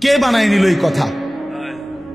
কে বানায় নিল এই কথা?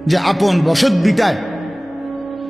যে আপন বসত বিটায়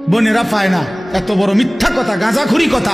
বোনেরা পায় না, এত বড় মিথ্যা কথা, গাঁজাখুরি কথা।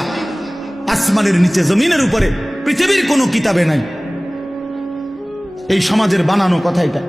আসমানের নিচে, জমিনের উপরে, পৃথিবীর কোনো কিতাবে নাই। এই সমাজের বানানো কথা এটা।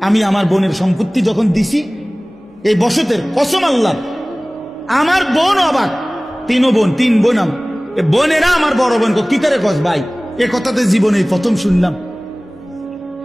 আমি আমার বোনের সম্পত্তি যখন দিছি, এই বসতের কসম আল্লাহ। আমার বোন অবাক। তিনও বোন, তিন বোন আমার বোনেরা আমার বড় বোন কি করে কস ভাই এ কথাতে জীবনে প্রথম শুনলাম।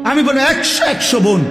আমি বলে একশো একশো বোন।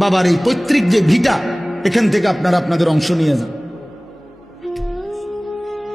বাবার এই পৈতৃক যে ভিটা, এখান থেকে আপনারা আপনাদের অংশ নিয়ে যান।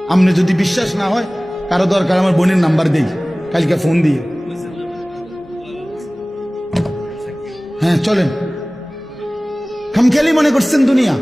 আপনি যদি বিশ্বাস না হয়, কারও দরকার, আমার বোনের নাম্বার দেই। কালকে ফোন দিয়ে। হ্যাঁ চলেন। খামখেয়ালি মনে করছেন দুনিয়া?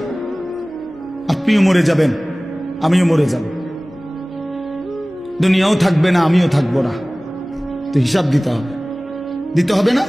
আপনিও মরে যাবেন, আমিও মরে যাব। দুনিয়াও থাকবে না, আমিও থাকব না। তো হিসাব দিতে হবে। দিতে হবে না?